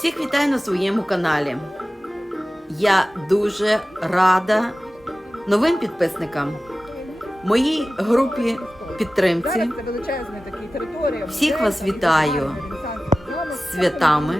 Всіх вітаю на своєму каналі. Я дуже рада новим підписникам, моїй групі підтримці. Всіх вас вітаю святами,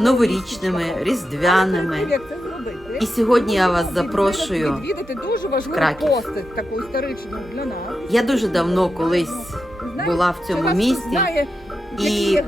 новорічними, різдвяними. І сьогодні я вас запрошую. постать, таку історичну для нас. Я дуже давно колись була в цьому місті. і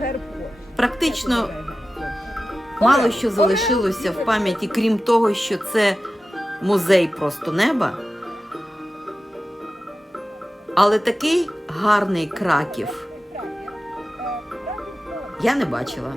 Практично мало що залишилося в пам'яті, крім того, що це музей просто неба. Але такий гарний краків я не бачила.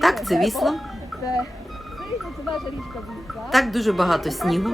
Так, це вісло. Так дуже багато снігу.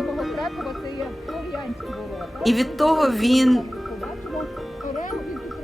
І від того він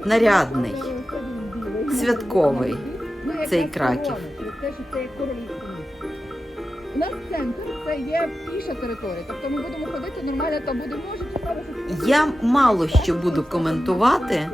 нарядний, святковий, цей Краків. нас центр це є піша територія. Тобто ми будемо ходити нормально, то буде може Я мало що буду коментувати,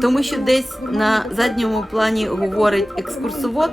тому що десь на задньому плані говорить екскурсовод.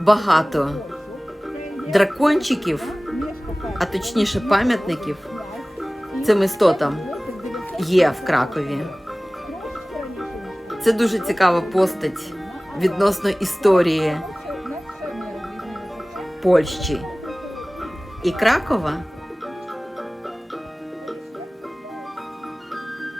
Багато дракончиків, а точніше пам'ятників цим істотам є в Кракові. Це дуже цікава постать відносно історії Польщі і Кракова.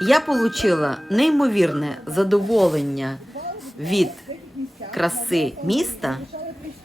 Я отримала неймовірне задоволення від краси міста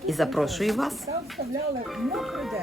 і запрошую вас.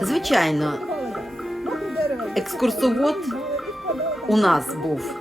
Звичайно, екскурсовод у нас був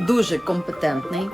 дуже компетентний,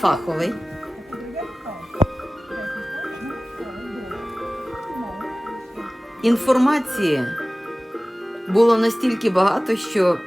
фаховий. Інформації було настільки багато, що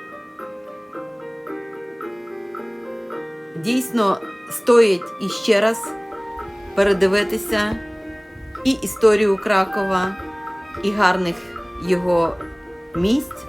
дійсно стоїть іще раз передивитися і історію Кракова, і гарних його місць.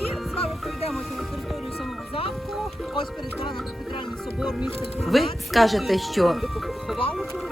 І з вами пройдемося на територію самого замку. Ось перед вами кафедральний собор міста Ви скажете, що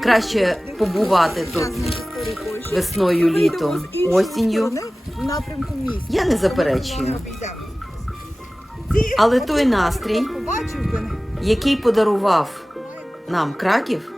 краще побувати тут весною, літом, осінню. Я не заперечую. Але той настрій, який подарував нам Краків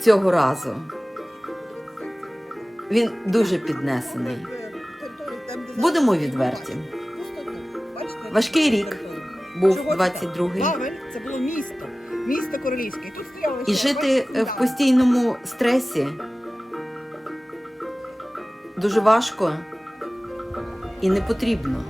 цього разу, він дуже піднесений. Будемо відверті. Важкий рік був Чого це 22-й. це було місто, місто королівське. Тут стояли І жити в постійному стресі дуже важко і не потрібно.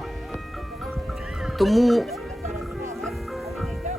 Тому,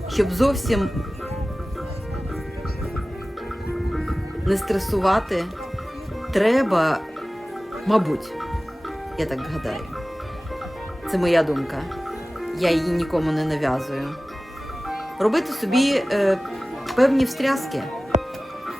щоб зовсім не стресувати, треба, мабуть, я так гадаю. Це моя думка. Я її нікому не нав'язую. Робити собі е, певні встряски,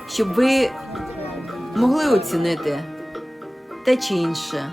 щоб ви могли оцінити те чи інше.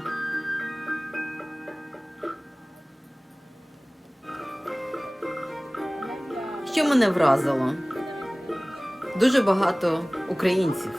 Що мене вразило? Дуже багато українців,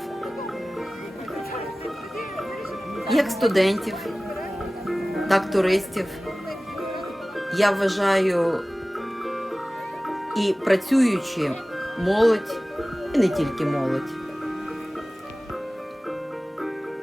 як студентів, так туристів. Я вважаю і працюючи молодь, і не тільки молодь.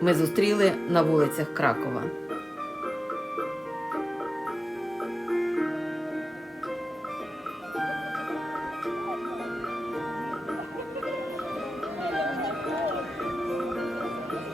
Ми зустріли на вулицях Кракова.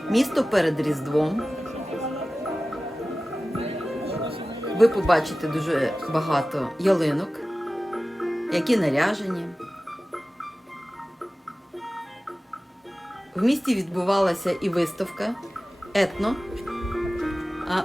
Місто перед Різдвом. Ви побачите дуже багато ялинок, які наряжені. В місті відбувалася і виставка етно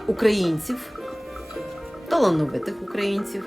українців, талановитих українців.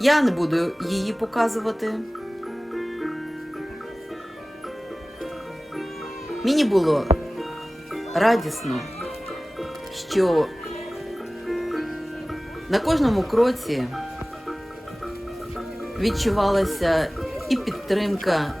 Я не буду її показувати. Мені було радісно, що на кожному кроці відчувалася і підтримка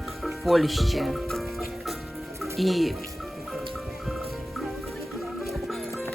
Польщі, і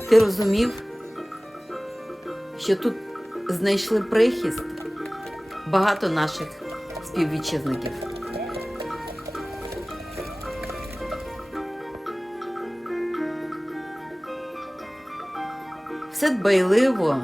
ти розумів, що тут знайшли прихист багато наших співвітчизників. Все дбайливо,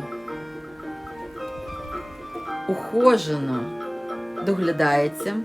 ухожено доглядається.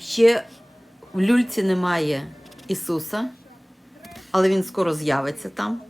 Ще в люльці немає Ісуса, але він скоро з'явиться там.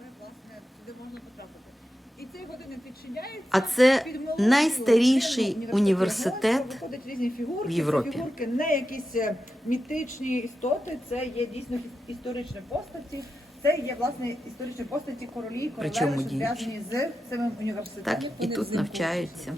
А це найстаріший університет в Європі. Фігурки не якісь мітичні істоти, це є дійсно історичні постаті. Це є власне історичні постаті королі і королеви, що діючі. зв'язані з самим університетом. Так, і тут навчаються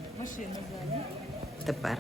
тепер.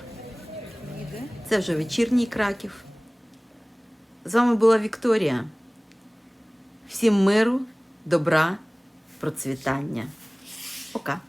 Це вже вечірній Краків. З вами була Вікторія. Всім миру, добра, процвітання. Пока.